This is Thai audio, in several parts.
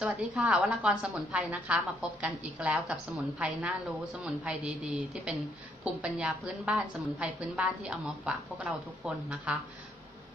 สวัสดีค่ะวรากรสมุนไพรนะคะ มาพบกันอีกแล้วกับสมุนไพรน่ารู้สมุนไพรดีๆ ที่เป็นภูมิปัญญาพื้นบ้าน สมุนไพรพื้นบ้านที่เอามาฝากพวกเราทุกคนนะคะ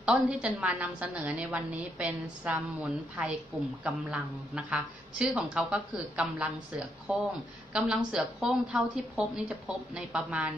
ต้นที่จะมานำเสนอในวันนี้เป็นสมุนไพรกลุ่มกำลังนะคะ ชื่อของเขาก็คือกำลังเสือโค้งกำลังเสือโค้งเท่าที่พบนี่จะพบในประมาณ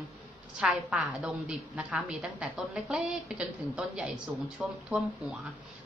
ชายป่าดงดิบนะคะ มีตั้งแต่ต้นเล็ก ๆ ไปจนถึงต้นใหญ่สูงช่วมท่วมหัว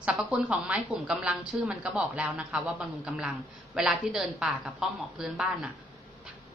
สรรพคุณของไม้กลุ่มกำลังชื่อมันก็บอกแล้วนะคะ ว่าบำรุงกำลัง เวลาที่เดินป่ากับพ่อหมอพื้นบ้านน่ะ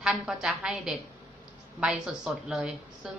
ท่านก็จะให้เด็ดใบสดๆเลย ซึ่ง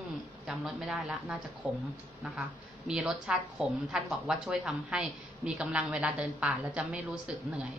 จำรสไม่ได้ละน่าจะขมนะคะ มีรสชาติขม ท่านบอกว่าช่วยทำให้มีกำลังเวลาเดินป่าแล้วจะไม่รู้สึกเหนื่อย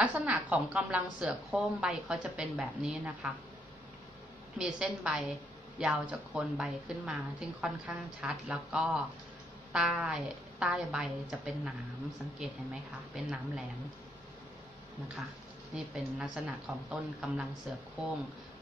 ลักษณะของกำลังเสือโค้งใบเขาจะเป็นแบบนี้นะคะ มีเส้นใบ ยาวจากโคนใบขึ้นมา ซึ่งค่อนข้างชัดแล้วก็ใต้ใต้ใบจะเป็นหนามสังเกตเห็นไหมคะเป็นหนามแหลมนะคะ นี่เป็นลักษณะของต้นกำลังเสือโค้ง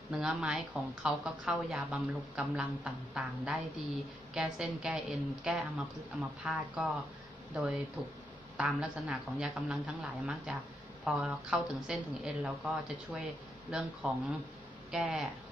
เนื้อไม้ของเขาก็เข้ายาบำรุงกำลังต่างๆ ได้ดี แก้เส้นแก้เอ็น แก้อัมพฤกษ์อัมพาตก็โดยถูกตามลักษณะของยากำลังทั้งหลายมักจะพอเข้าถึงเส้นถึงเอ็น แล้วก็จะช่วยเรื่องของ แก้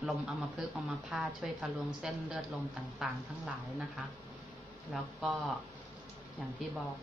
ลมอมพฤกอมพาช่วยทะลวงเส้นเลือดลมต่างๆ ทั้งหลายนะคะ แล้วก็อย่างที่บอก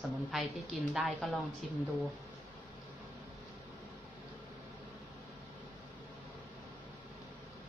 สมุนไพรที่กินได้ก็ลองชิมดู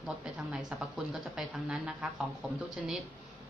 ลดไปทางไหนสรรพคุณก็จะไปทางนั้นนะคะ ของขมทุกชนิด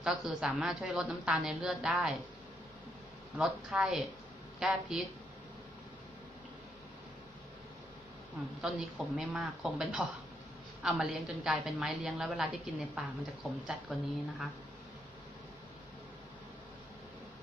ก็คือสามารถช่วยลดน้ำตาลในเลือดได้ ลดไข้ แก้พิษต้นนี้ขมไม่มากคงเป็นพอ เอามาเลี้ยงจนกลายเป็นไม้เลี้ยงแล้วเวลาที่กินในป่ามันจะขมจัดกว่านี้นะคะ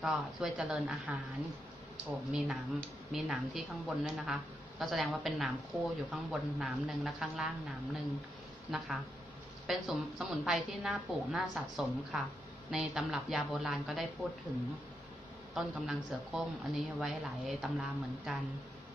ก็ช่วยเจริญอาหาร โอ้มีหนามมีหนามที่ข้างบนด้วยนะคะ ก็แสดงว่าเป็นหนามคู่อยู่ข้างบนหนามหนึ่งและข้างล่างหนามหนึ่งนะคะ เป็นสมสมุนไพรที่น่าปลูกน่าสะสมค่ะ ในตำรับยาโบราณก็ได้พูดถึงต้นกำลังเสือโค้งอันนี้ไว้หลายตำราเหมือนกัน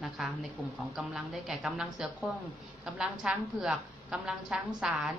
นะคะ ในกลุ่มของกำลังได้แก่กำลังเสือโค้งกำลังช้างเผือก กำลังช้างสาร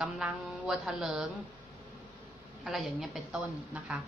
กำลังวัวทะเลิง อะไรอย่างเงี้ยเป็นต้นนะคะ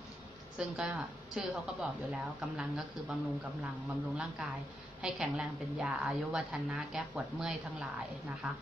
ซึ่งก็ชื่อเขาก็บอกอยู่แล้วกำลังก็คือบำรุงกำลังบำรุงร่างกาย ให้แข็งแรงเป็นยาอายุวัฒนะแก้ปวดเมื่อยทั้งหลายนะคะ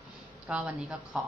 ก็วันนี้ก็ขอ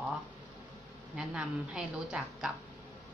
แนะนำให้รู้จักกับ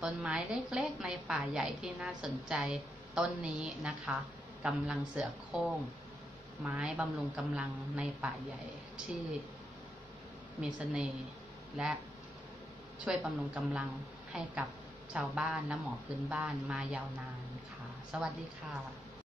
ต้นไม้เล็กๆในป่าใหญ่ที่น่าสนใจต้นนี้นะคะกำลังเสือโค้ง ไม้บำรุงกำลังในป่าใหญ่ที่ มีเสน่ห์และช่วยบำรุงกำลังให้กับชาวบ้านและหมอพื้นบ้านมายาวนานค่ะ สวัสดีค่ะ